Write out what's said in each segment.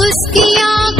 उसकी आँखों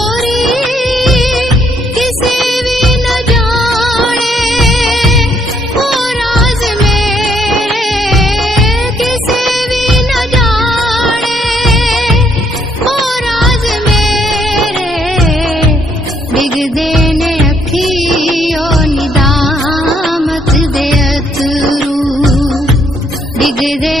desde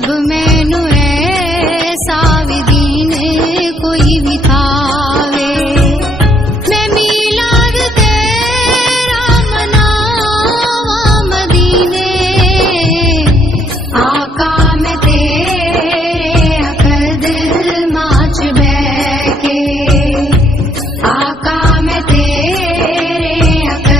अब मैं